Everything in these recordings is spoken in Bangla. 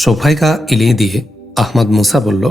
সোফাইকা এলিয়ে দিয়ে আহমদ মুসা বলল,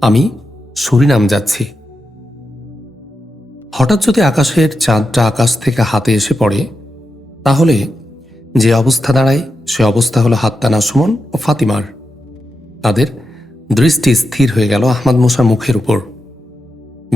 আমি সুরিনাম যাচ্ছি। হঠাৎ যদি আকাশের চাঁদটা আকাশ থেকে হাতে এসে পড়ে, তাহলে যে অবস্থা দাঁড়ায়, সে অবস্থা হলো হাত্তা নাসুমন ও ফাতিমার। তাদের দৃষ্টি স্থির হয়ে গেল আহমদ মুসার মুখের উপর।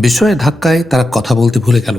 বিস্ময়ের ধাক্কায় তারা কথা বলতে ভুলে গেল।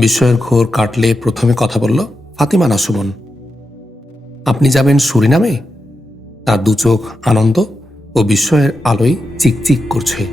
বিস্ময়ের ঘোর কাটলে প্রথমে কথা বলল, ফাতিমা না সুমন, আপনি যাবেন সুরিনামে? তার দু চোখ আনন্দ ও বিস্ময়ের আলোয় চিকচিক করছে।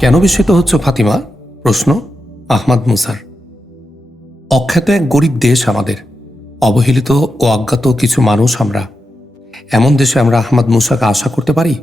কেন বিস্মিত হচ্ছ ফাতিমা? প্রশ্ন আহমাদ মুসার। অখ্যাত এক গরিব দেশ আমাদের। অবহেলিত ও অজ্ঞাত কিছু মানুষ আমরা। এমন দেশে আমরা আহমদ মুসাকে আশা করতে পারি?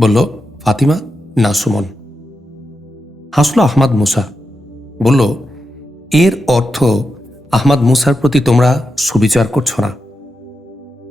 বলল, ফাতিমা, না, সুমন। হাসল আহমদ মুসা। বলল, এর অর্থ আহমদ মুসার প্রতি তোমরা সুবিচার করছ না।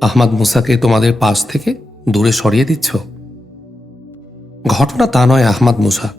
আহমাদ মুসাকে তোমাদের পাশ থেকে দূরে সরিয়ে দিচ্ছ। ঘটনা তা নয় আহমাদ মুসা।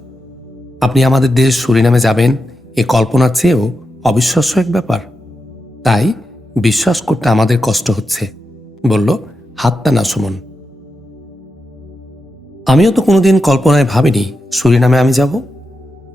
আপনি আমাদের দেশ সুরিনামে যাবেন, এ কল্পনার চেয়েও অবিশ্বাস্য এক ব্যাপার। তাই বিশ্বাস করতে আমাদের কষ্ট হচ্ছে, বলল হাত্তা না সুমন আমিও তো কোনোদিন কল্পনায় ভাবিনি সুরিনামে আমি যাব।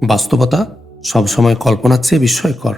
বাস্তবতা সবসময় কল্পনার চেয়ে বিস্ময়কর,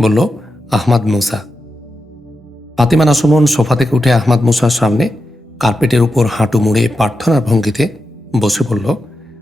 বলল আহমাদ মুসা। ফাতিমা নাসমন সোফা থেকে উঠে আহমাদ মুসার সামনে কার্পেটের উপর হাঁটু মুড়ে প্রার্থনার ভঙ্গিতে বসে বলল,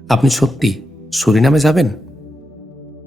আপনি সত্যি সুরিনামে যাবেন?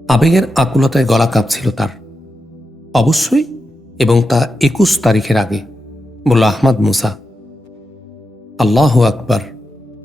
আবেগের আকুলতায় গলা কাঁপছিল তার। অবশ্যই, এবং তা একুশ তারিখের আগে, বলল আহমাদ মুসা। আল্লাহ আকবার,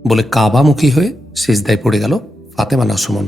বলে কাবামুখী হয়ে সিজদায় পড়ে গেল ফাতেমা নাসমন।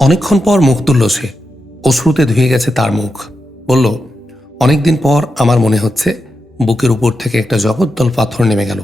অনেকক্ষণ পর মুখ তুলল সে। অশ্রুতে ধুয়ে গেছে তার মুখ। বলল, অনেকদিন পর আমার মনে হচ্ছে বুকের উপর থেকে একটা জগদ্দল পাথর নেমে গেল।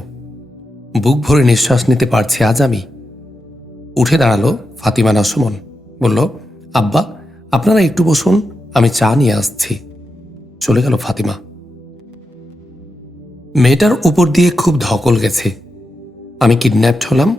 বুক ভরে নিঃশ্বাস নিতে পারছি আজ আমি। উঠে দাঁড়াল ফাতিমা নাসমন। বলল, আব্বা, আপনারা একটু বসুন, আমি চা নিয়ে আসছি। চলে গেল ফাতিমা। মেয়েটার উপর দিয়ে খুব ধকল গেছে। আমি কিডন্যাপড হলাম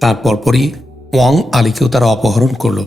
তার পরপরই ওয়াং আলীকেও তারা অপহরণ করল।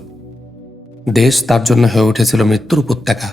দেশ তার জন্য হয়ে উঠেছিল মৃত্যুর উপত্যকা।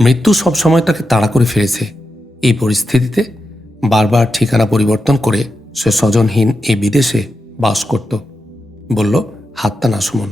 মৃত্যু সবসময় তাকে তাড়া করে ফিরেছে। এই পরিস্থিতিতে বারবার ঠিকানা পরিবর্তন করে সে স্বজনহীন এই বিদেশে বাস করত। বলল, হাত্তা নাসমন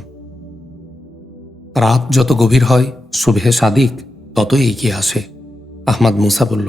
রাত যত গভীর হয়, সুবেহে সাদিক, ততই এগিয়ে আসে। আহমাদ মুসা বলল।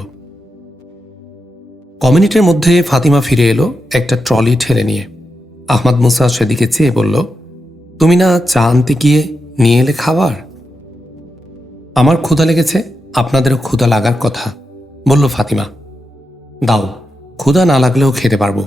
কমিউনিটির মধ্যে ফাতিমা ফিরে এলো একটা ট্রলি ঠেলে নিয়ে। আহমাদ মুসা সেদিকে চেয়ে বলল, তুমি না চা আনতে গিয়ে নিয়ে এলে খাবার? আমার ক্ষুধা লেগেছে, আপনাদেরও ক্ষুধা লাগার কথা, বলল ফাতিমা। দাও, ক্ষুধা না লাগলেও খেতে পারব।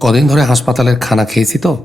কদিন ধরে হাসপাতালের খানা খেয়েছি তো,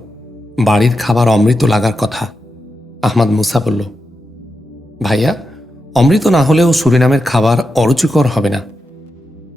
বাড়ির খাবার অমৃত লাগার কথা, আহমাদ মুসা বলল। ভাইয়া, অমৃত না হলেও সুরিনামের খাবার অরুচিকর হবে না।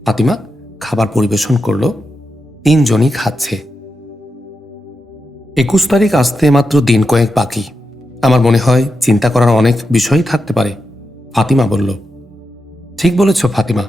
ফাতিমা খাবার পরিবেশন করল, তিনজনই খাচ্ছে। একুশ তারিখ আসতে মাত্র দিন কয়েক বাকি। আমার মনে হয় চিন্তা করার অনেক বিষয়ই থাকতে পারে। ফাতিমা বলল, ঠিক বলেছ, ফাতিমা।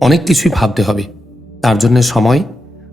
অনেক কিছুই ভাবতে হবে। তার জন্য সময়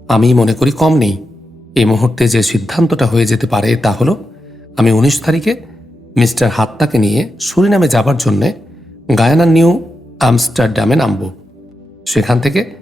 আমি মনে করি কম নেই। এই মুহূর্তে যে সিদ্ধান্তটা হয়ে যেতে পারে তা হলো, আমি উনিশ তারিখে মিস্টার হাত্তাকে নিয়ে সুরিনামে যাবার জন্যে গায়ানার নিউ আমস্টারডামে নামব। সেখান থেকে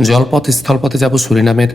জলপথ স্থলপথে যাব সুরিনামের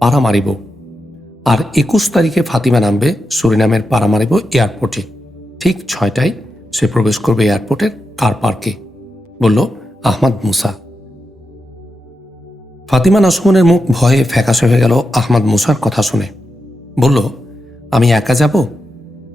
পারামারিব আর একুশ তারিখে ফাতিমা নামবে সুরিনামের পারামারিব এয়ারপোর্টে। ঠিক ছয়টায় সে প্রবেশ করবে এয়ারপোর্টের কার পার্কে, বলল আহমদ মুসা। ফাতিমা নাসমনের মুখ ভয়ে ফ্যাকাশে হয়ে গেল আহমদ মুসার কথা শুনে। বলল, আমি একা যাব?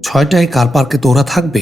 ছয়টায় কার পার্কে তোরা থাকবে?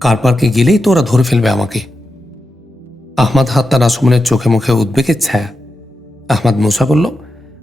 কার পার্কে গেলেই তোরা ধরে ফেলবে আমাকে। আহমদ হাত্তা নাসমনের চোখে মুখে উদ্বেগের ছায়া। আহমদ মুসা বলল,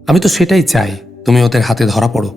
আমি তো সেটাই চাই। তুমি ওদের হাতে ধরা পড়ো।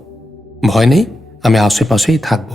ভয় নেই, আমি আশেপাশেই থাকব।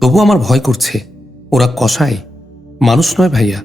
তবু আমার ভয় করছে, ওরা কষায় মানুষ নয় ভাইয়া,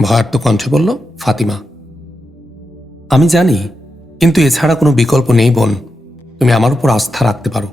ভয়ার্ত কণ্ঠে বলল, ফাতিমা। আমি জানি, কিন্তু এছাড়া কোনো বিকল্প নেই বোন, তুমি আমার উপর আস্থা রাখতে পারো।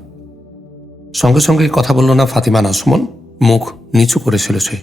সঙ্গে সঙ্গে কথা বলল না ফাতিমা নাসমন মুখ নিচু করেছিল সে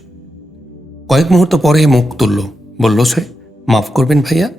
কয়েক মুহূর্ত পরে মুখ তুলল, বলল সে, মাফ করবেন ভাইয়া,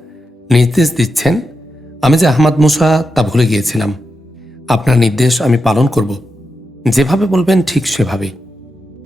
নির্দেশ দিচ্ছেন আমি যে আহমদ মুসা তা ভুলে গিয়েছিলাম। আপনার নির্দেশ আমি পালন করব। যেভাবে বলবেন ঠিক সেভাবে।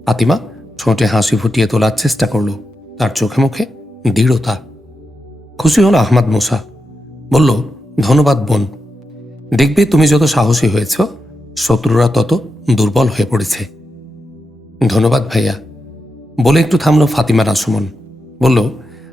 আতিমা ছোটে হাসি ফুটিয়ে তোলার চেষ্টা করল। তার চোখে মুখে দৃঢ়তা। খুশি হল আহমাদ মুসা। বলল, ধন্যবাদ বোন। দেখবে তুমি যত সাহসী হয়েছ, শত্রুরা তত দুর্বল হয়ে পড়েছে। ধন্যবাদ ভাইয়া। বলে একটু থামলো ফাতিমা রাসুমন বলল,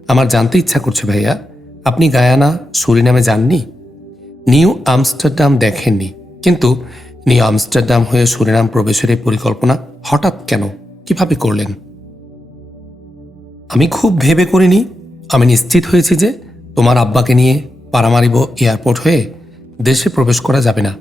আমার জানতে ইচ্ছা করছে ভাইয়া আপনি গায়ানা সুরিনামে যাননি নিউ আমস্টারডাম দেখেননি। কিন্তু নিউ আমস্টারডাম হয়ে সুরিনাম প্রবেশের এই পরিকল্পনা হঠাৎ কেন? কীভাবে করলেন? আমি খুব ভেবে করিনি। আমি নিশ্চিত হয়েছি যে তোমার আব্বাকে নিয়ে পারামারিব এয়ারপোর্ট হয়ে দেশে প্রবেশ করা যাবে না।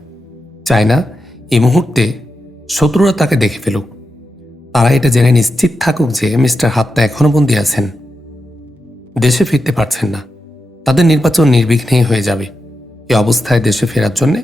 চাই না এই মুহূর্তে শত্রুরা তাকে দেখে ফেলুক। তারা এটা জেনে নিশ্চিত থাকুক যে মিস্টার হাত্তা এখনও বন্দী আছেন। দেশে ফিরতে পারছেন না। তাদের নির্বাচন নির্বিঘ্নেই হয়ে যাবে। এ অবস্থায় দেশে ফেরার জন্যে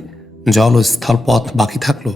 জল ও স্থল পথ বাকি থাকল।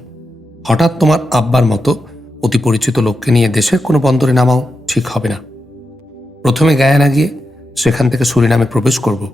হঠাৎ তোমার আব্বার মতো অতি পরিচিত লোককে নিয়ে দেশের কোনো বন্দরে নামাও ঠিক হবে না। প্রথমে গায়ানা গিয়ে সেখান থেকে সুরিনামে প্রবেশ করব।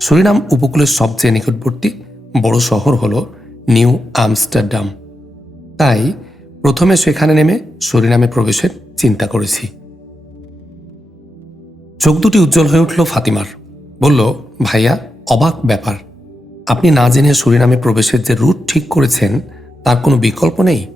সুরিনাম উপকূলের সবচেয়ে নিকটবর্তী বড় শহর হল নিউ আমস্টারডাম। তাই প্রথমে সেখানে নেমে সুরিনামে প্রবেশের চিন্তা করেছি। চোখ দুটি উজ্জ্বল হয়ে উঠল ফাতিমার। বলল, ভাইয়া, অবাক ব্যাপার। আপনি না জেনে সুরিনামে প্রবেশের যে রুট ঠিক করেছেন, তার কোনো বিকল্প নেই?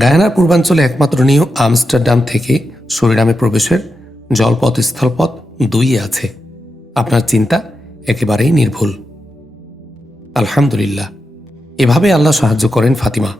গায়ানার পূর্বাঞ্চলে একমাত্র নিউ আমস্টারডাম থেকে সুরিনামে প্রবেশের জলপথ স্থলপথ দুই আছে। আপনার চিন্তা একেবারেই নির্ভুল। আলহামদুলিল্লাহ। এভাবে আল্লাহ সাহায্য করেন ফাতিমা,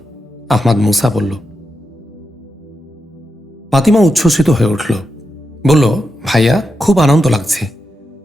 আহমাদ মুসা বলল। ফাতিমা উচ্ছ্বসিত হয়ে উঠল। বলল, ভাইয়া, খুব আনন্দ লাগছে।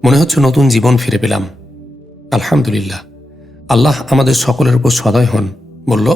মনে হচ্ছে নতুন জীবন ফিরে পেলাম। আলহামদুলিল্লাহ। আল্লাহ আমাদের সকলের উপর সদয় হন, বলল,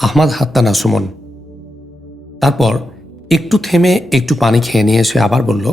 আহমাদ হাত্তা নাসুমন। তারপর একটু থেমে একটু পানি খেয়ে নিয়ে এসে আবার বলল,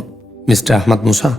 মিস্টার আহমদ মুসা,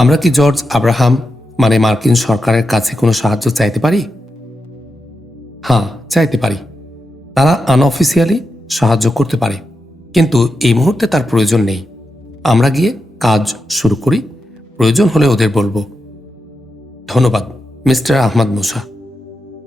আমরা কি জর্জ আব্রাহাম মানে মার্কিন সরকারের কাছে কোনো সাহায্য চাইতে পারি? হ্যাঁ চাইতে পারি। তারা আনঅফিসিয়ালি সাহায্য করতে পারে, কিন্তু এই মুহূর্তে তার প্রয়োজন নেই। আমরা গিয়ে কাজ শুরু করি প্রয়োজন হলে ওদের বলব। ধন্যবাদ, মিস্টার আহমদ মুসা।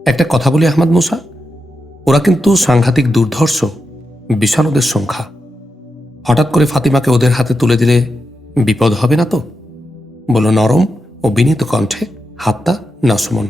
একটা কথা বলি, আহমদ মুসা। ওরা কিন্তু সাংঘাতিক দুর্ধর্ষ, বিশাল ওদের সংখ্যা। হঠাৎ করে ফাতিমাকে ওদের হাতে তুলে দিলে বিপদ হবে না তো? বলল নরম ও বিনীত কণ্ঠে হাত্তা নাসমন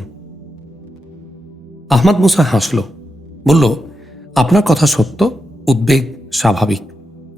আহমদ মুসা হাসল, বলল, আপনার কথা সত্য, উদ্বেগ স্বাভাবিক।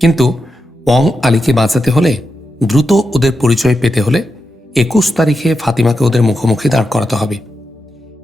কিন্তু ওয়াং আলীকে বাঁচাতে হলে দ্রুত ওদের পরিচয় পেতে হলে একুশ তারিখে ফাতিমাকে ওদের মুখোমুখি দাঁড় করাতে হবে।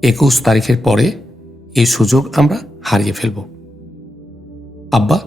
একুশ তারিখের পরে এই সুযোগ আমরা হারিয়ে ফেলব। আব্বা,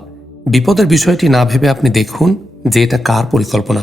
বিপদের বিষয়টি না ভেবে আপনি দেখুন যে এটা কার পরিকল্পনা।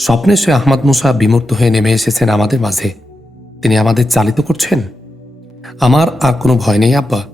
স্বপ্নে সে আহমদ মুসা বিমূর্ত হয়ে নেমে এসেছেন আমাদের মাঝে। তিনি আমাদের চালিত করছেন। আমার আর কোনো ভয় নেই আব্বা।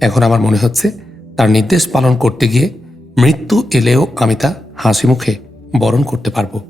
এখন আমার মনে হচ্ছে তার নির্দেশ পালন করতে গিয়ে মৃত্যু এলেও আমি তা হাসি মুখে বরণ করতে পারব।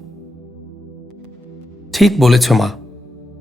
ঠিক বলেছ মা।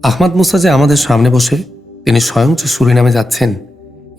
আহমদ মুসা যে আমাদের সামনে বসে তিনি স্বয়ং যে সুরিনামে যাচ্ছেন,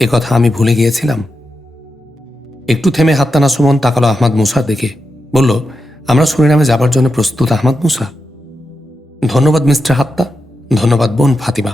এ কথা আমি ভুলে গিয়েছিলাম। একটু থেমে হাত্তানা সুমন তাকালো আহমদ মুসার দিকে। বলল, আমরা সুরিনামে যাবার জন্য প্রস্তুত আহমদ মুসা? ধন্যবাদ, মিস্টার হাত্তা। ধন্যবাদ, বোন ফাতিমা।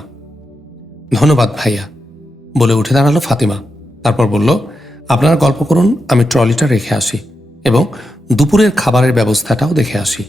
ধন্যবাদ, ভাইয়া, বলে উঠে দাঁড়াল ফাতিমা। তারপর বলল, আপনারা গল্প করুন, আমি ট্রলিটা রেখে আসি। এবং দুপুরের খাবারের ব্যবস্থাটাও দেখে আসি।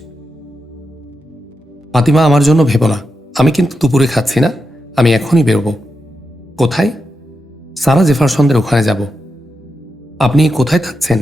ফাতিমা আমার জন্য ভেবো না, আমি কিন্তু দুপুরে খাচ্ছি না, আমি এখনই বেরোব। কোথায়? সারা জেফারসনদের ওখানে যাব। আপনি কোথায় থাকছেন?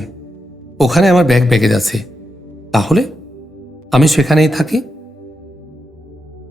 ওখানে আমার ব্যাগ বেগে যাচ্ছে। তাহলে? আমি সেখানেই থাকি?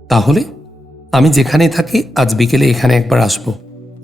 তাহলে? আমি যেখানেই থাকি, আজ বিকেলে এখানে একবার আসব।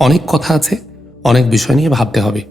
অনেক কথা আছে, অনেক বিষয় নিয়ে ভাবতে হবে।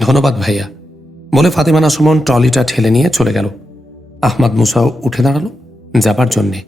ধন্যবাদ ভাইয়া। বলে ফাতিমানা সুমন ট্রলিটা ঠেলে নিয়ে চলে গেল। আহমাদ মুসাও উঠে দাঁড়াল যাবার জন্যে।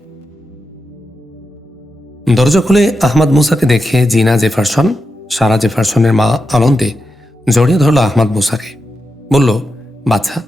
দরজা খুলে আহমদ মুসাকে দেখে জিনা জেফারসন, সারা জেফারসনের মা আনন্দে জড়িয়ে ধরল আহমদ মুসাকে। বলল, বাচ্চা,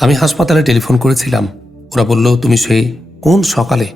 আমি হাসপাতালে টেলিফোন করেছিলাম। ওরা বলল, তুমি সেই কোন সকালে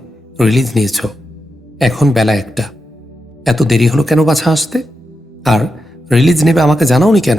রিলিজ নিয়েছ? এখন বেলা একটা। এত দেরি হলো কেন বাছা আসতে? আর রিলিজ নেবে আমাকে জানাওনি কেন?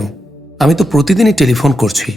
আমি তো প্রতিদিনই টেলিফোন করছি।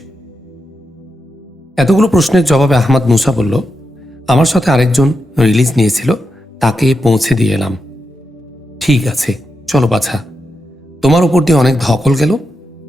এতগুলো প্রশ্নের জবাবে আহমদ মুসা বলল, আমার সাথে আরেকজন রিলিজ নিয়েছিল, তাকে পৌঁছে দিয়ে এলাম। ঠিক আছে, চলো বাছা। তোমার উপর দিয়ে অনেক ধকল গেল,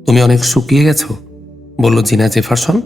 তুমি অনেক শুকিয়ে গেছো, বলল জিনা জেফারসন।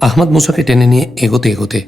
আহমদ মুসাকে টেনে নিয়ে এগোতে এগোতে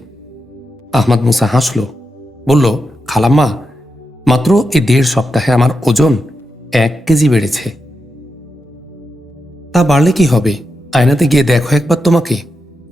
আহমদ মুসা হাসল, বলল, খালাম্মা, মাত্র এই দেড় সপ্তাহে আমার ওজন এক কেজি বেড়েছে। তা বাড়লে কি হবে? আয়নাতে গিয়ে দেখো একবার তোমাকে,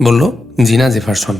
বলল জিনা জেফারসন।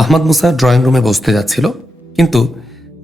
আহমদ মুসা ড্রয়িং রুমে বসতে যাচ্ছিল, কিন্তু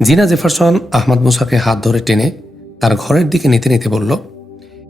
জিনা জেফারসন আহমদ মুসাকে হাত ধরে টেনে তার ঘরের দিকে নিতে নিতে বলল,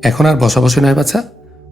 এখন আর বসা বসে নয় বাচ্চা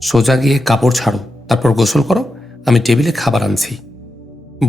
সোজা গিয়ে কাপড় ছাড়ো, তারপর গোসল করো, আমি টেবিলে খাবার আনছি।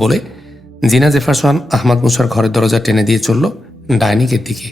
বলে জিনা জেফারসন আহমদ মুসার ঘরের দরজা টেনে দিয়ে চলল ডাইনিংয়ের দিকে।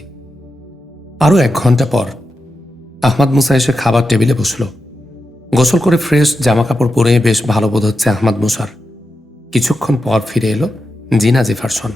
আরও এক ঘণ্টা পর আহমদ মুসা এসে খাবার টেবিলে বসল। গোসল করে ফ্রেশ জামা কাপড় পরে বেশ ভালো বোধ হচ্ছে আহমদ মুসার। কিছুক্ষণ পর ফিরে এলো জিনা জেফারসন।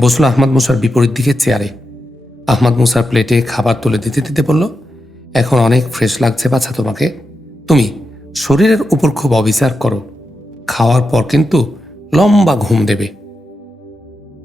বসল আহমদ মুসার বিপরীত দিকে চেয়ারে। আহমদ মুসার প্লেটে খাবার তুলে দিতে দিতে বলল, এখন অনেক ফ্রেশ লাগছে বাছা তোমাকে। তুমি শরীরের উপর খুব অবিচার করো। খাওয়ার পর কিন্তু লম্বা ঘুম দেবে।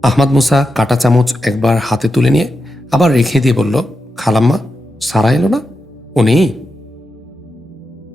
আহমদ মুসা কাটা চামচ একবার হাতে তুলে নিয়ে আবার রেখে দিয়ে বলল, খালাম্মা, সারা এলো না? নেই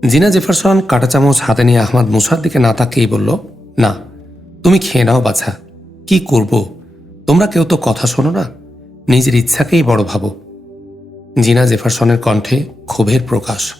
জিনা জেফারসন কাটা চামচ হাতে নিয়ে আহমদ মুসার দিকে না তাকিয়েই বলল, না, তুমি খেয়ে নাও বাছা। কি করব? তোমরা কেউ তো কথা শোনো না। নিজের ইচ্ছাকেই বড় ভাবো। জিনা জেফারসনের কণ্ঠে ক্ষোভের প্রকাশ।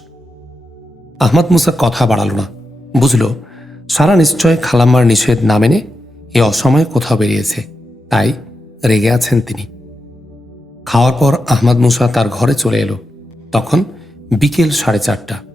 আহমদ মুসা কথা বাড়াল না। বুঝল, সারা নিশ্চয় খালাম্মার নিষেধ না মেনে এ অসময়ে কোথাও বেরিয়েছে। তাই রেগে আছেন তিনি। খাওয়ার পর আহমদ মুসা তার ঘরে চলে এলো। তখন বিকেল সাড়ে চারটা।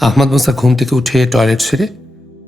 আহমদ মুসা ঘুম থেকে উঠে টয়লেট সেরে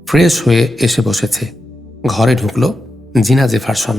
ফ্রেশ হয়ে এসে বসেছে। ঘরে ঢুকল জিনা জেফারসন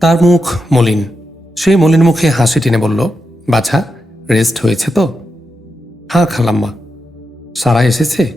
তার মুখ মলিন। সেই মলিন মুখে হাসি টেনে বলল, বাছা, রেস্ট হয়েছে তো? হ্যাঁ খালাম্মা। সারা এসেছে?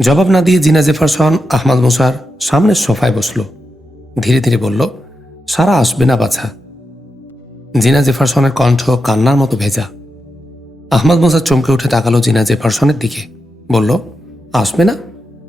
জবাব না দিয়ে জিনা জেফারসন আহমদ মুসার সামনের সোফায় বসল। ধীরে ধীরে বলল, সারা আসবে না, বাছা। জিনা জেফারসনের কণ্ঠ কান্নার মতো ভেজা। আহমদ মুসা চমকে উঠে তাকালো জিনা জেফারসনের দিকে। বলল, আসবে না?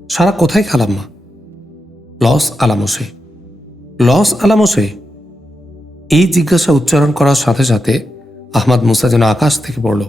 সারা কোথায় খালাম্মা লস আলামোসে। লস আলামোসে? এই জিজ্ঞাসা উচ্চারণ করার সাথে সাথে আহমদ মুসা যেন আকাশ থেকে পড়ল।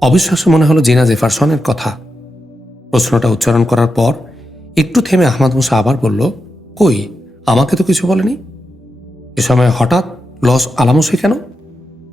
অবিশ্বাস্য মনে হলো জিনা জেফারসনের কথা। প্রশ্নটা উচ্চারণ করার পর একটু থেমে আহমদ মুসা আবার বলল, কই, আমাকে তো কিছু বলেনি? এ সময় হঠাৎ লস আলামোসে কেন?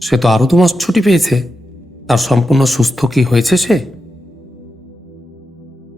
সে তো আরও দু মাস ছুটি পেয়েছে। তার সম্পূর্ণ সুস্থ কি হয়েছে সে?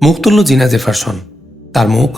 মুখ তুলল জিনা জেফারসন। তার মুখ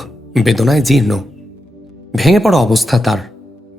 বেদনায় জীর্ণ। ভেঙে পড়া অবস্থা তার।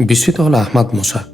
বিস্মিত হল আহমাদ মুসা।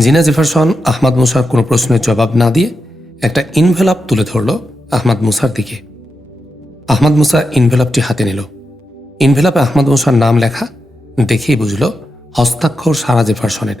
জিনা জেফারসন আহমাদ মুসার কোনো প্রশ্নের জবাব না দিয়ে একটা ইনভেলাপ তুলে ধরল আহমাদ মুসার দিকে। আহমাদ মুসা ইনভেলাপটি হাতে নিল। ইনভেলাপে আহমাদ মুসার নাম লেখা দেখেই বুঝল হস্তাক্ষর সারা জেফারসনের।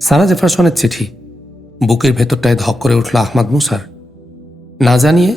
সারা জেফারসনের চিঠি বুকের ভেতরটায় ধক করে উঠল আহমাদ মুসার। না জানিয়ে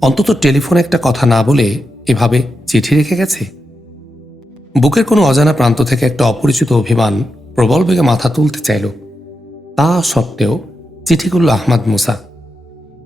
অন্তত টেলিফোনে একটা কথা না বলে এভাবে চিঠি রেখে গেছে? বুকের কোনো অজানা প্রান্ত থেকে একটা অপরিচিত অভিমান প্রবল বেগে মাথা তুলতে চাইল। তা সত্ত্বেও চিঠি করল আহমাদ মুসা।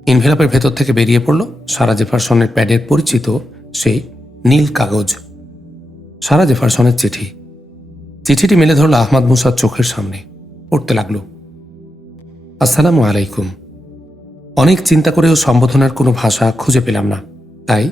ইনভেলাপের ভেতর থেকে বেরিয়ে পড়ল সারা জেফারসনের প্যাডের পরিচিত সেই নীল কাগজ। সারা জেফারসনের চিঠি। চিঠিটি মেলে ধরল আহমাদ মুসার চোখের সামনে। পড়তে লাগল। আসসালামু আলাইকুম। অনেক চিন্তা করেও সম্বোধনের কোনো ভাষা খুঁজে পেলাম না। তাই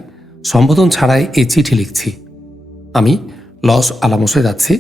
সম্বোধন ছাড়াই এই চিঠি লিখছি। আমি লস আলামসে যাচ্ছি।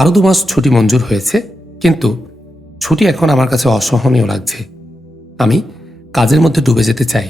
আরও দু মাস ছুটি মঞ্জুর হয়েছে, কিন্তু ছুটি এখন আমার কাছে অসহনীয় লাগছে। আমি কাজের মধ্যে ডুবে যেতে চাই,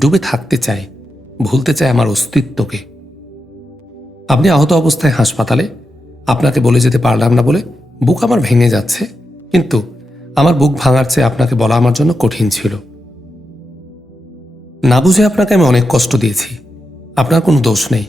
ডুবে থাকতে চাই, ভুলতে চাই আমার অস্তিত্বকে। আপনি আহত অবস্থায় হাসপাতালে, আপনাকে বলে যেতে পারলাম না বলে বুক আমার ভেঙে যাচ্ছে, কিন্তু আমার বুক ভাঙার চেয়ে আপনাকে বলা আমার জন্য কঠিন ছিল। না বুঝে আপনাকে আমি অনেক কষ্ট দিয়েছি। আপনার কোনো দোষ নেই।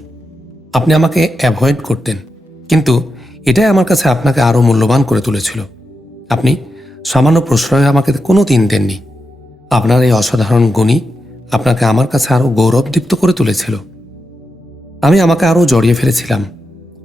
আপনি আমাকে অ্যাভয়েড করতেন। কিন্তু এটাই আমার কাছে আপনাকে আরও মূল্যবান করে তুলেছিল। আপনি সামান্য প্রশ্রয় আমাকে কোনো দিন দেননি। আপনার এই অসাধারণ গুণই আপনাকে আমার কাছে আরও গৌরবদীপ্ত করে তুলেছিল। আমি আমাকে আরও জড়িয়ে ফেলেছিলাম।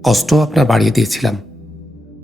কষ্ট আপনার বাড়িয়ে দিয়েছিলাম।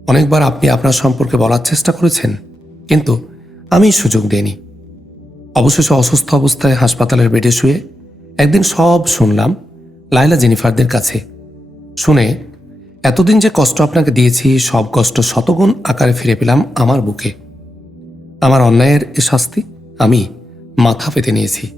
অনেকবার আপনি আপনার সম্পর্কে বলার চেষ্টা করেছেন। কিন্তু আমি সুযোগ দেইনি। অবশেষে অসুস্থ অবস্থায় হাসপাতালের বেডে শুয়ে একদিন সব শুনলাম লাইলা জেনিফারদের কাছে। শুনে, এতদিন যে কষ্ট আপনাকে দিয়েছি, সব কষ্ট শতগুণ আকারে ফিরে পেলাম আমার বুকে। আমার অন্যায়ের এ শাস্তি আমি মাথা পেতে নিয়েছি।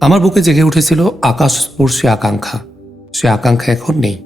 আমার বুকে জেগে উঠেছিল আকাশস্পর্শী আকাঙ্ক্ষা। সে আকাঙ্ক্ষা এখন নেই।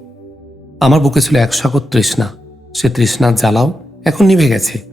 আমার বুকে ছিল এক সাগর তৃষ্ণা। সে তৃষ্ণার জ্বালাও এখন নিভে গেছে।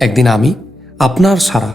একদিন আমি, আপনার সারা,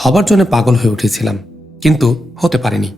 হবার জন্য পাগল হয়ে উঠেছিলাম, কিন্তু হতে পারেনি।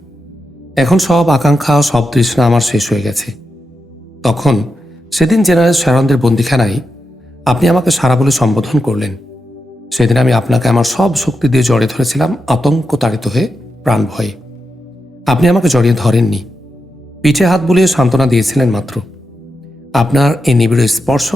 এখন সব আকাঙ্ক্ষা, সব তৃষ্ণা আমার শেষ হয়ে গেছে। তখন সেদিন জেনারেল শারনদের বন্দিখানায় আপনি আমাকে সারা বলে সম্বোধন করলেন। সেদিন আমি আপনাকে আমার সব শক্তি দিয়ে জড়িয়ে ধরেছিলাম আতঙ্ক তাড়িত হয়ে প্রাণ ভয়ে। আপনি আমাকে জড়িয়ে ধরেননি। পিঠে হাত বুলিয়ে সান্ত্বনা দিয়েছিলেন মাত্র। আপনার এই নিবিড় স্পর্শ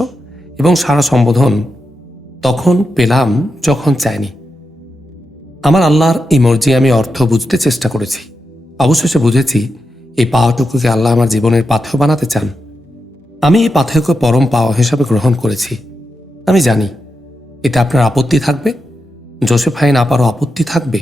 এবং সারা সম্বোধন তখন পেলাম যখন চাইনি। আমার আল্লাহর এই মর্জি আমি অর্থ বুঝতে চেষ্টা করেছি। অবশেষে বুঝেছি, এই পাওয়াটুকুকে আল্লাহ আমার জীবনের পাথেয় বানাতে চান। আমি এই পাথেয়কে পরম পাওয়া হিসাবে গ্রহণ করেছি। আমি জানি, এতে আপনার আপত্তি থাকবে। জোসেফাইন আপারও আপত্তি থাকবে।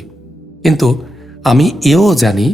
কিন্তু আমি এও জানি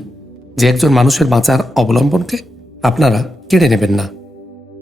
যে একজন মানুষের বাঁচার অবলম্বনকে আপনারা কেড়ে নেবেন না।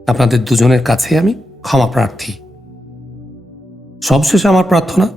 আপনাদের দুজনের কাছে আমি ক্ষমা প্রার্থী। সবশেষে আমার প্রার্থনা,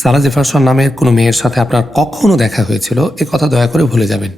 সারা জেফারসন নামের কোনো মেয়ের সাথে আপনার কখনো দেখা হয়েছিল, এ কথা দয়া করে ভুলে যাবেন।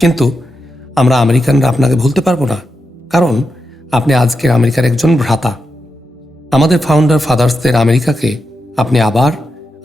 কিন্তু আমরা আমেরিকানরা আপনাকে ভুলতে পারব না, কারণ আপনি আজকের আমেরিকার একজন ভ্রাতা। আমাদের ফাউন্ডার ফাদার্সদের আমেরিকাকে আপনি আবার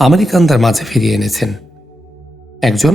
আমেরিকানদের মাঝে ফিরিয়ে এনেছেন। একজন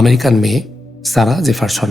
আমেরিকান মেয়ে, সারা জেফারসন।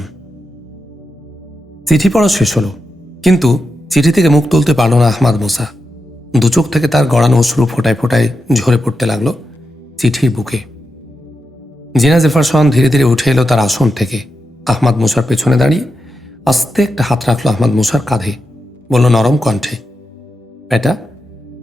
চিঠি পড়া শেষ হলো, কিন্তু চিঠি থেকে মুখ তুলতে পারল না আহমাদ মুসা। দু চোখ থেকে তার গড়ানো অশ্রু ফোটায় ফোটায় ঝরে পড়তে লাগল চিঠির বুকে। জিনা জেফারসন ধীরে ধীরে উঠে এলো তার আসন থেকে। আহমাদ মুসার পেছনে দাঁড়িয়ে আস্তে একটা হাত রাখল আহমাদ মুসার কাঁধে। বলল, নরম কণ্ঠে। বেটা,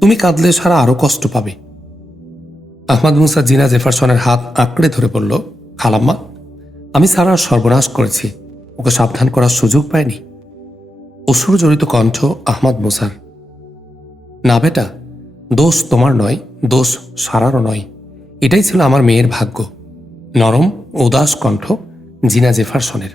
তুমি কাঁদলে সারা আরও কষ্ট পাবে আহমাদ মুসা জিনা জেফারসনের হাত আঁকড়ে ধরে বলল, খালাম্মা, আমি সারার সর্বনাশ করেছি। ওকে সাবধান করার সুযোগ পাইনি। অসুর জড়িত কণ্ঠ আহমদ মুসার। না বেটা, দোষ তোমার নয়, দোষ সারারও নয়। এটাই ছিল আমার মেয়ের ভাগ্য। নরম, উদাস কণ্ঠ জিনা জেফারসনের।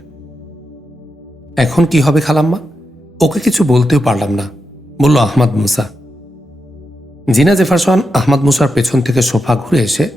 এখন কি হবে খালাম্মা? ওকে কিছু বলতেও পারলাম না, বলল আহমদ মুসা। জিনা জেফারসন আহমদ মুসার পেছন থেকে সোফা ঘুরে এসে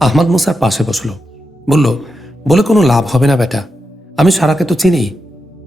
আহমদ মুসার পাশে বসল। বলল, বলে কোনো লাভ হবে না বেটা, আমি সারাকে তো চিনি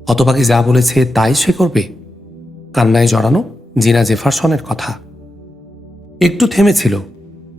হতবাকি যা বলেছে তাই সে করবে। কান্নায় জড়ানো জিনা জেফারসনের কথা। একটু থেমেছিল,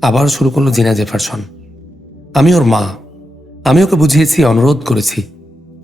আবার শুরু করল জিনা জেফারসন। আমি ওর মা। আমি ওকে বুঝিয়েছি, অনুরোধ করেছি।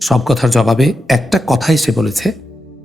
সব কথার জবাবে একটা কথাই সে বলেছে,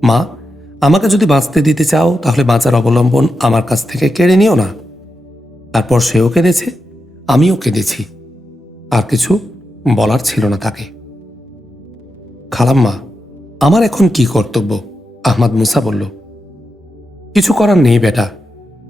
মা, আমাকে যদি বাঁচতে দিতে চাও, তাহলে বাঁচার অবলম্বন আমার কাছ থেকে কেড়ে নিও না। তারপর সেও কেঁদেছে, আমিও কেঁদেছি। আর কিছু বলার ছিল না তাকে। খালাম্মা, আমার এখন কি কর্তব্য? আহমাদ মুসা বলল। কিছু করার নেই বেটা।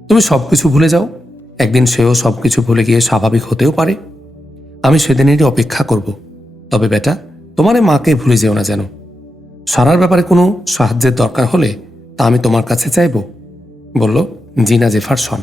তুমি সবকিছু ভুলে যাও। একদিন সেও সবকিছু ভুলে গিয়ে স্বাভাবিক হতেও পারে। আমি সেদিনেরই অপেক্ষা করব। তবে বেটা, তোমার মাকে ভুলে যেও না যেন। সারার ব্যাপারে কোনো সাহায্যের দরকার হলে তা আমি তোমার কাছে চাইব, বলল জিনা জেফারসন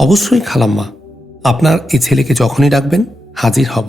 অবশ্যই খালাম্মা, আপনার এই ছেলেকে যখনই ডাকবেন হাজির হব।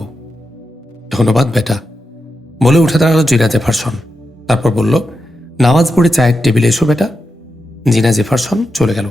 ধন্যবাদ বেটা, বলে উঠে দাঁড়াল জিনা জেফারসন তারপর বলল নামাজ পড়ে চায়ের টেবিলে এসো বেটা। জিনা জেফারসন চলে গেল।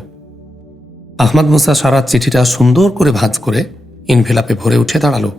আহমদ মুসা সারা চিঠিটা সুন্দর করে ভাঁজ করে ইনভেলাপে ভরে উঠে দাঁড়াল।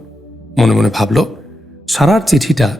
মনে মনে ভাবল, সারার চিঠিটা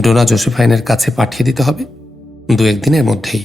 ডোনা জোসেফাইনের কাছে পাঠিয়ে দিতে হবে দু একদিনের মধ্যেই।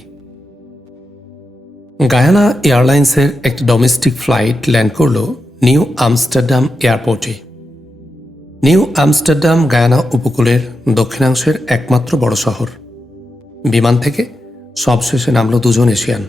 গায়ানা এয়ারলাইন্সের একটি ডোমেস্টিক ফ্লাইট ল্যান্ড করল নিউ আমস্টারডাম এয়ারপোর্টে। নিউ আমস্টারডাম গায়ানা উপকূলের দক্ষিণাংশের একমাত্র বড় শহর। বিমান থেকে সবশেষে নামল দুজন এশিয়ান।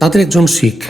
তাদের একজন শিখ।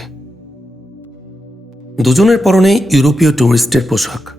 দুজনের পরনে ইউরোপীয় ট্যুরিস্টের পোশাক।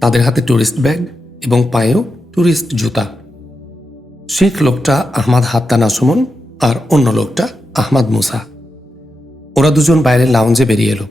তাদের হাতে ট্যুরিস্ট ব্যাগ এবং পায়েও ট্যুরিস্ট জুতা। শিখ লোকটা আহমাদ হাত্তা নাসুমন আর অন্য লোকটা আহমাদ মুসা। ওরা দুজন বাইরে লাউঞ্জে বেরিয়ে এলো।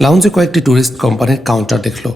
লাউঞ্জে কয়েকটি ট্যুরিস্ট কোম্পানির কাউন্টার দেখল।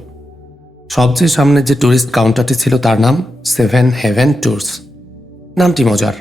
সবচেয়ে সামনে যে ট্যুরিস্ট কাউন্টারটি ছিল তার নাম সেভেন হেভেন ট্যুরস। নামটি মজার।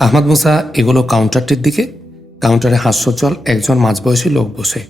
আহমদ মুসা এগুলো কাউন্টারটির দিকে কাউন্টারে হাস্যজ্জ্বল একজন মাঝবয়সী লোক বসে।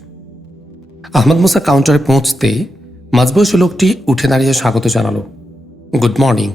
আহমদ মুসা কাউন্টারে পৌঁছতেই মাঝবয়সী লোকটি উঠে দাঁড়িয়ে স্বাগত জানালো। Good morning,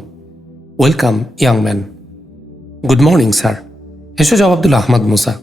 welcome, young man. Good morning, sir. হেসে জবাব দিল আহমদ মুসা।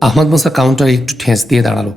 আহমদ মুসা কাউন্টারে একটু ঠেঁস দিয়ে দাঁড়াল।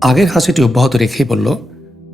আগের হাসিটি অব্যাহত রেখেই বলল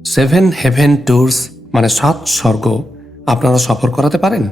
সেভেন হেভেন ট্যুরস মানে সাত স্বর্গ, আপনারা সফর করাতে পারেন?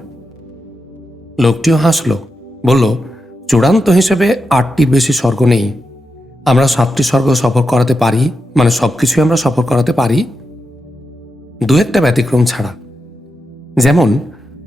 লোকটিও হাসল। বলল, চূড়ান্ত হিসেবে আটটির বেশি স্বর্গ নেই। আমরা সাতটি স্বর্গ সফর করাতে পারি? মানে সব কিছুই আমরা সফর করাতে পারি? দু একটা ব্যতিক্রম ছাড়া। যেমন,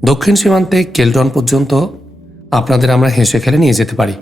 দক্ষিণ সীমান্তে কেলডন পর্যন্ত আপনাদের আমরা হেসে খেলে নিয়ে যেতে পারি।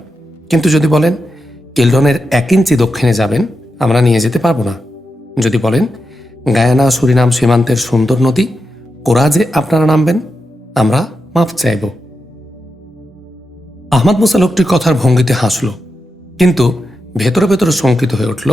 কিন্তু যদি বলেন, কেলডনের এক ইঞ্চি দক্ষিণে যাবেন, আমরা নিয়ে যেতে পারব না। যদি বলেন, গায়ানা সুরিনাম সীমান্তের সুন্দর নদী কোরাজে আপনারা নামবেন, আমরা মাফ চাইব। আহমদ মুসা লোকটির কথার ভঙ্গিতে হাসল, কিন্তু ভেতরে ভেতরে শঙ্কিত হয়ে উঠল,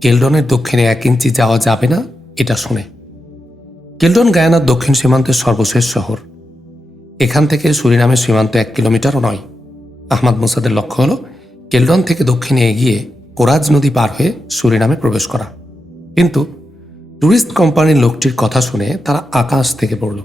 কেলডনের দক্ষিণে এক ইঞ্চি যাওয়া যাবে না, এটা শুনে। কেলডন গায়ানার দক্ষিণ সীমান্তের সর্বশেষ শহর। এখান থেকে সুরিনামের সীমান্ত এক কিলোমিটারও নয়। আহমদ মুসাদের লক্ষ্য হল, কেলডন থেকে দক্ষিণে এগিয়ে কোরাজ নদী পার হয়ে সুরিনামে প্রবেশ করা। কিন্তু ট্যুরিস্ট কোম্পানির লোকটির কথা শুনে তারা আকাশ থেকে পড়ল।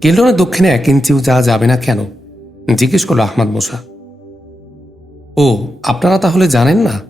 কেলডনের দক্ষিণে এক ইঞ্চিও যাওয়া যাবে না কেন? জিজ্ঞেস করল আহমদ মুসা, ও, আপনারা তাহলে জানেন না?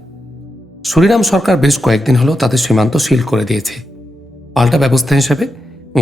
সুরিনাম সরকার বেশ কয়েকদিন হলো তাদের সীমান্ত সিল করে দিয়েছে। পাল্টা ব্যবস্থা হিসেবে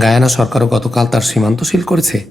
গায়ানা সরকারও গতকাল তার সীমান্ত সিল করেছে,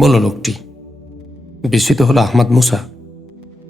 বলল লোকটি। বিস্মিত হলো আহমদ মুসা।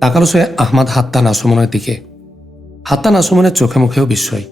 তাকালো সে আহমদ হাত্তা নাসমনের দিকে। হাত্তা নাসমনের চোখে মুখেও বিস্ময়।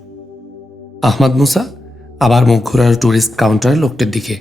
আহমদ মুসা আবার মুখ ঘুরার ট্যুরিস্ট কাউন্টারের লোকটির দিকে।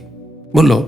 বলল,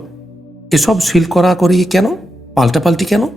এসব সিল করা করি কেন? পাল্টাপাল্টি কেন?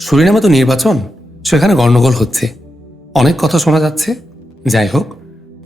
সুরিনামে তো নির্বাচন, সেখানে গণ্ডগোল হচ্ছে। অনেক কথা শোনা যাচ্ছে। যাই হোক,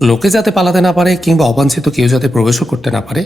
লোকে যাতে পালাতে না পারে কিংবা অবাঞ্ছিত কেউ যাতে প্রবেশও করতে না পারে,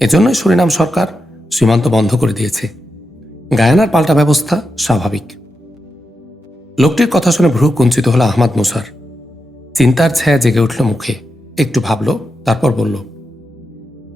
এজন্যই সুরিনাম সরকার সীমান্ত বন্ধ করে দিয়েছে। গায়ানার পাল্টা ব্যবস্থা স্বাভাবিক। লোকটির কথা শুনে ভ্রু কুঞ্চিত হলো আহমাদ মুসার। চিন্তার ছায়া জেগে উঠল মুখে। একটু ভাবল, তারপর বলল,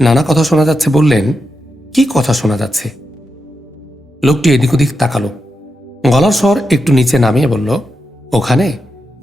নানা কথা শোনা যাচ্ছে বললেন, কি কথা শোনা যাচ্ছে? লোকটি এদিক ওদিক তাকালো। গলার স্বর একটু নিচে নামিয়ে বলল, ওখানে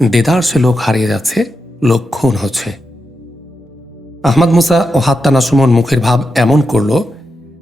দেদার সে লোক হারিয়ে যাচ্ছে, লোক খুন হচ্ছে। আহমদ মুসা ও হাত্তানা সুমন মুখের ভাব এমন করল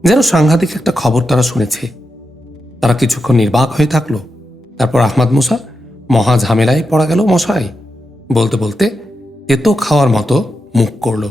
যেন সাংঘাতিক একটা খবর তারা শুনেছে। তারা কিছুক্ষণ নির্বাক হয়ে থাকল। তারপর আহমদ মুসা মহা ঝামেলায় পড়া গেল মশাই বলতে বলতে তেতো খাওয়ার মতো মুখ করল।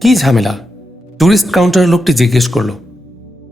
কি ঝামেলা? ট্যুরিস্ট কাউন্টারের লোকটি জিজ্ঞেস করল।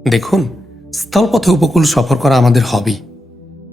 দেখুন, স্থলপথে উপকূল সফর করা আমাদের হবি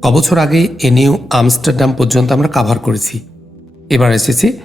কবছর আগে এ নিউ আমস্টারডাম পর্যন্ত আমরা কাভার করেছি। এবার এসেছি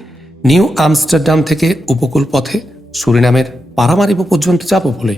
নিউ আমস্টারডাম থেকে উপকূল পথে সুরিনামের পারামারিব পর্যন্ত যাব বলে।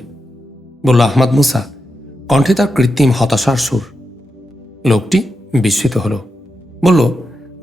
বলল আহমদ মুসা, কণ্ঠে তার কৃত্রিম হতাশার সুর। লোকটি বিস্মিত হল। বলল,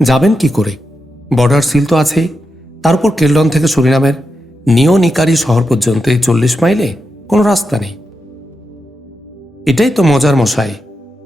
যাবেন কি করে? বর্ডার সিল তো আছেই। তার উপর কেলডন থেকে সুরিনামের নিওনিকারি শহর পর্যন্ত এই চল্লিশ মাইলে কোনো রাস্তা নেই। এটাই তো মজার মশাই।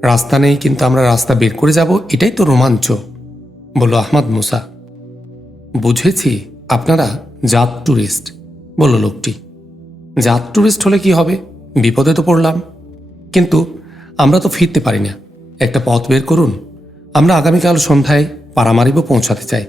রাস্তা নেই কিন্তু আমরা রাস্তা বের করে যাব, এটাই তো রোমাঞ্চ, বলল আহমদ মুসা। বুঝেছি, আপনারা জাত ট্যুরিস্ট বলল লোকটি। জাত ট্যুরিস্ট হলে কি হবে? বিপদে তো পড়লাম। কিন্তু আমরা তো ফিরতে পারি না। একটা পথ বের করুন। আমরা আগামীকাল সন্ধ্যায় পারামারিব পৌঁছাতে চাই।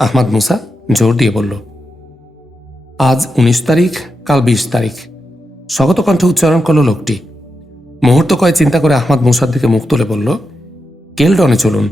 আহমদ মুসা জোর দিয়ে বলল, আজ উনিশ তারিখ, কাল বিশ তারিখ। স্বগত কণ্ঠে উচ্চারণ করল লোকটি। মুহূর্ত কয় চিন্তা করে আহমদ মুসার দিকে মুখ তুলে বলল, কেলডনে চলুন।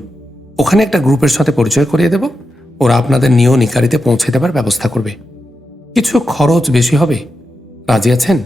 ওখানে একটা গ্রুপের সাথে পরিচয় করিয়ে দেব। ওরা আপনাদের নিয় নিকারিতে পৌঁছে দেবার ব্যবস্থা করবে। কিছু খরচ বেশি হবে। রাজি আছেন?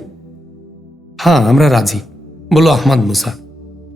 হ্যাঁ আমরা রাজি, বলল আহমদ মুসা।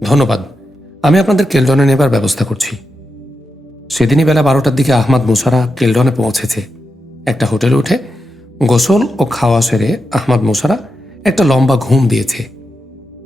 ধন্যবাদ। আমি আপনাদের কেলডনে নেবার ব্যবস্থা করছি। সেদিনই বেলা বারোটার দিকে আহমদ মুসারা কেলডনে পৌঁছেছে। একটা হোটেলে উঠে গোসল ও খাওয়া সেরে আহমদ মুসারা একটা লম্বা ঘুম দিয়েছে।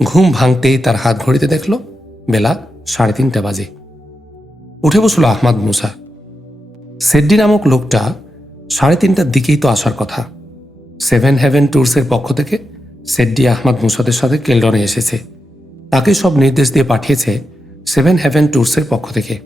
ঘুম ভাঙতেই তার হাত ঘড়িতে দেখল বেলা সাড়ে তিনটা বাজে। উঠে বসল আহমদ মুসা। সেড্ডি নামক লোকটা সাড়ে তিনটার দিকেই তো আসার কথা। সেভেন হেভেন ট্যুরসের পক্ষ থেকে সেড্ডি আহমদ মুসাদের সাথে কেলডনে এসেছে। তাকে সব নির্দেশ দিয়ে পাঠিয়েছে সেভেন হেভেন ট্যুরসের পক্ষ থেকে।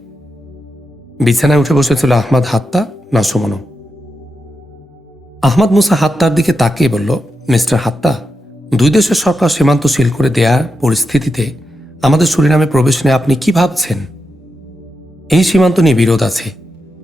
বিছানায় উঠে বসেছিল আহমদ হাত্তা না সুমনো আহমদ মুসা হাত্তার দিকে তাকিয়ে বলল, মিস্টার হাত্তা দুই দেশের সরকার সীমান্ত সিল করে দেওয়ার পরিস্থিতিতে আমাদের সুরিনামে প্রবেশ নিয়ে আপনি কি ভাবছেন? এই সীমান্ত নিয়ে বিরোধ আছে।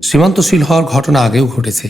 সীমান্ত সিল হওয়ার ঘটনা আগেও ঘটেছে।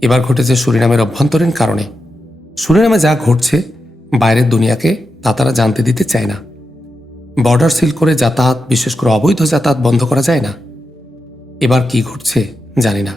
এবার ঘটেছে সুরিনামের অভ্যন্তরীণ কারণে। সুরিনামে যা ঘটছে, বাইরের দুনিয়াকে তা তারা জানতে দিতে চায় না। বর্ডার সিল করে যাতায়াত, বিশেষ করে অবৈধ যাতায়াত বন্ধ করা যায় না। এবার কি ঘটছে, জানি না।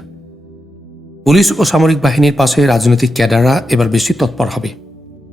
পুলিশ ও সামরিক বাহিনীর পাশে রাজনৈতিক ক্যাডাররা এবার বেশি তৎপর হবে।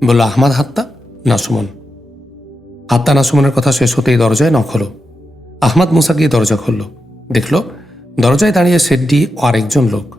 বলল, আহমাদ হাত্তা, নাসমন। হাত্তা নাসমনের কথা শেষ হতেই দরজায় নখ হলো। আহমাদ মুসা গিয়ে দরজা খুলল। দেখল, দরজায় দাঁড়িয়ে সেড্ডি ও আরেকজন লোক।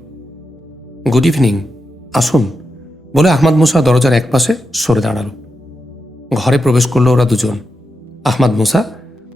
গুড ইভিনিং, আসুন। বলে আহমাদ মুসা দরজার একপাশে সরে দাঁড়াল। ঘরে প্রবেশ করল ওরা দুজন। আহমাদ মুসা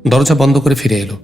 দরজা বন্ধ করে ফিরে এলো।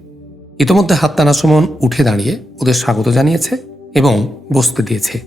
ইতোমধ্যে হাত্তা না সুমন উঠে দাঁড়িয়ে ওদের স্বাগত জানিয়েছে এবং বসতে দিয়েছে।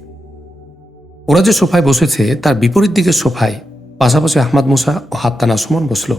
ওরা যে সোফায় বসেছে, তার বিপরীত দিকের সোফায় পাশাপাশি আহমাদ মুসা ও হাত্তা নাসমন বসল।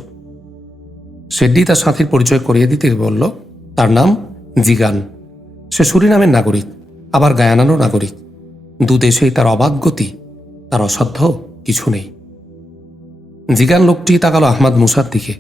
শেড্ডি তার সাথীর পরিচয় করিয়ে দিতে বলল, তার নাম জিগান। সে সুরিনামের নাগরিক, আবার গায়ানারও নাগরিক। দু দেশেই তার অবাধ গতি, তার অসাধ্য কিছু নেই। জিগান লোকটি তাকালো আহমাদ মুসার দিকে।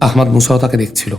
আহমাদ মুসাও তাকে দেখছিল।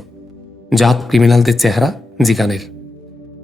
জাত ক্রিমিনালদের চেহারা জিগানের।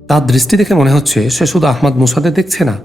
তার দৃষ্টি দেখে মনে হচ্ছে সে শুধু আহমাদ মুসাদের দেখছে না,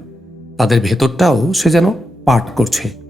তাদের ভেতরটাও সে যেন পাঠ করছে।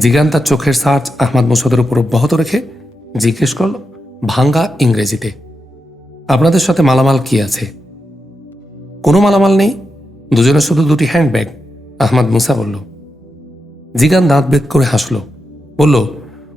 জিগান তার চোখের সার্চ আহমাদ মুসাদের উপর অব্যাহত রেখে জিজ্ঞেস করল, ভাঙ্গা ইংরেজিতে, আপনাদের সাথে মালামাল কি আছে? কোনো মালামাল নেই, দুজনে শুধু দুটি হ্যান্ডব্যাগ, আহমাদ মুসা বলল। জিগান দাঁত বেদ করে হাসল, বলল,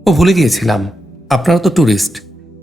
ও ভুলে গিয়েছিলাম, আপনারা তো ট্যুরিস্ট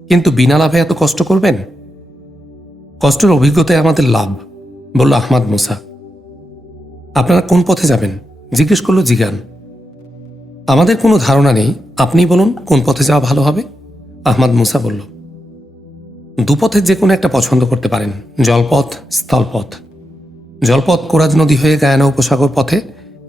কিন্তু বিনা লাভে এত কষ্ট করবেন? কষ্টের অভিজ্ঞতায় আমাদের লাভ, বলল আহমাদ মুসা। আপনারা কোন পথে যাবেন? জিজ্ঞেস করল জিগান। আমাদের কোনো ধারণা নেই। আপনি বলুন, কোন পথে যাওয়া ভালো হবে? আহমাদ মুসা বলল দুপথের যে কোনো একটা পছন্দ করতে পারেন। জলপথ, স্থলপথ। জলপথ কোরাজ নদী হয়ে গায়ানা উপসাগর পথে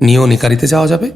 নিয় নিকারিতে যাওয়া যাবে।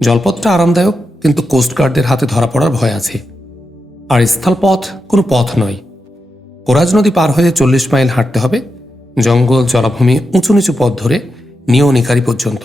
জলপথটা আরামদায়ক, কিন্তু কোস্টগার্ডদের হাতে ধরা পড়ার ভয় আছে। আর স্থলপথ কোনো পথ নয়। কোরাজ নদী পার হয়ে চল্লিশ মাইল হাঁটতে হবে। জঙ্গল জলাভূমি উঁচু নিচু পথ ধরে নিয় নিকারি পর্যন্ত।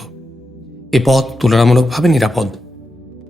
এ পথ তুলনামূলকভাবে নিরাপদ।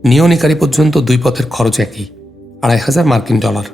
নিয় নিকারি পর্যন্ত দুই পথের খরচ একই, আড়াই হাজার মার্কিন ডলার।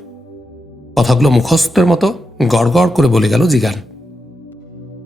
কথাগুলো মুখস্থের মতো গড়গড় করে বলে গেল জিগান।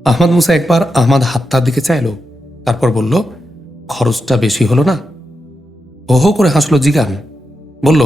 আহমদ মুসা একবার আহমদ হাত্তার দিকে চাইল, তারপর বলল, খরচটা বেশি হলো না? হো করে হাসলো জিগান, বলল,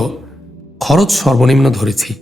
খরচ সর্বনিম্ন ধরেছি,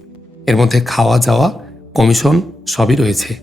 এর মধ্যে খাওয়া, যাওয়া, কমিশন সবই রয়েছে।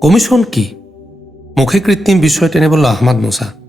কমিশন কি? মুখে কৃত্রিম বিষয় টেনে বলল আহমাদ মুসা।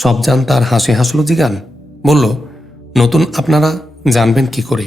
সব জান তার হাসি হাসলো জিগান। বলল, নতুন আপনারা জানবেন কি করে?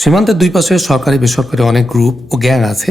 সীমান্তের দুই পাশে সরকারি বেসরকারি অনেক গ্রুপ ও গ্যাং আছে,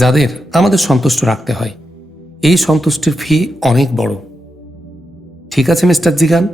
যাদের আমাদের সন্তুষ্ট রাখতে হয়। এই সন্তুষ্টির ফি অনেক বড়। ঠিক আছে, মিস্টার জিগান,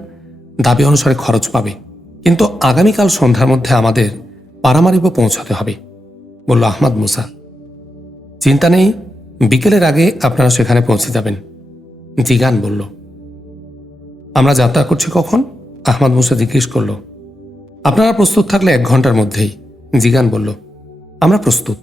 দাবি অনুসারে খরচ পাবে, কিন্তু আগামীকাল সন্ধ্যার মধ্যে আমাদের পারামারিব পৌঁছাতে হবে, বলল আহমাদ মুসা। চিন্তা নেই, বিকেলের আগে আপনারা সেখানে পৌঁছে যাবেন, জিগান বলল। আমরা যাত্রা করছি কখন? আহমাদ মুসা জিজ্ঞেস করল, আপনারা প্রস্তুত থাকলে এক ঘণ্টার মধ্যেই। জিগান বলল, আমরা প্রস্তুত।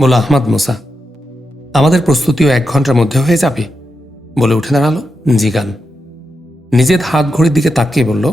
বলল, আহমাদ মুসা, আমাদের প্রস্তুতিও এক ঘণ্টার মধ্যে হয়ে যাবে। বলে উঠে দাঁড়াল জিগান। নিজের হাত ঘড়ির দিকে তাকিয়ে বলল,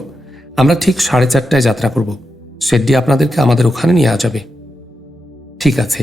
আমরা ঠিক সাড়ে চারটায় যাত্রা করব। সেড্ডি আপনাদেরকে আমাদের ওখানে নিয়ে যাবে। ঠিক আছে,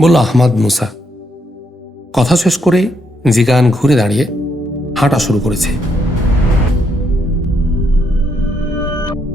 বলল আহমাদ মুসা। কথা শেষ করে জিগান ঘুরে দাঁড়িয়ে হাঁটা শুরু করেছে।